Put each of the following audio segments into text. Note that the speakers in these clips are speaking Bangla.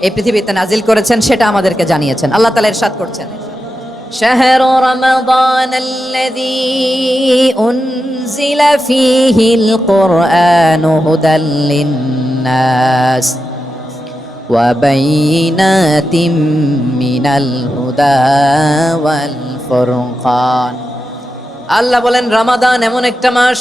এই পৃথিবীতে নাজিল করেছেন সেটা আমাদেরকে জানিয়েছেন আল্লাহ তালা ইরশাদ করছেন شهر رمضان الذي أنزل فيه القرآن هدى للناس وبينات من الهدى والفرقان আল্লাহ বলেন রমাদান এমন একটা মাস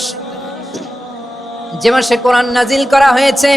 যে মাসে কোরআন নাজিল করা হয়েছে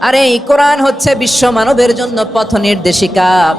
আর এই কোরআন হচ্ছে বিশ্ব মানবের জন্য পথ নির্দেশিকা।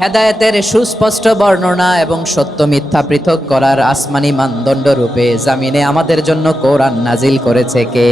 হেদায়তের সুস্পষ্ট বর্ণনা এবং সত্য মিথ্যা পৃথক করার আসমানি মানদণ্ড রূপে জামিনে আমাদের জন্য কোরআন নাজিল করেছে কে?